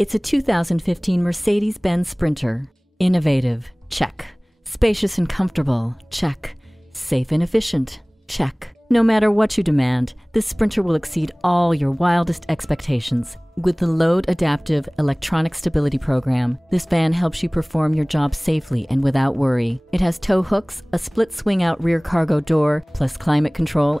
It's a 2015 Mercedes Benz Sprinter. Innovative, check. Spacious and comfortable, check. Safe and efficient, check. No matter what you demand, this Sprinter will exceed all your wildest expectations. With the Load Adaptive Electronic Stability Program, this van helps you perform your job safely and without worry. It has tow hooks, a split swing out rear cargo door, plus climate control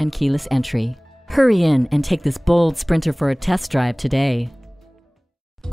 and keyless entry. Hurry in and take this bold Sprinter for a test drive today.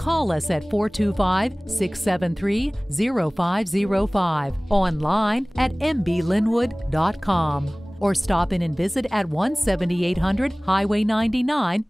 Call us at 425 673 0505, online at mblynnwood.com, or stop in and visit at 17800 Highway 99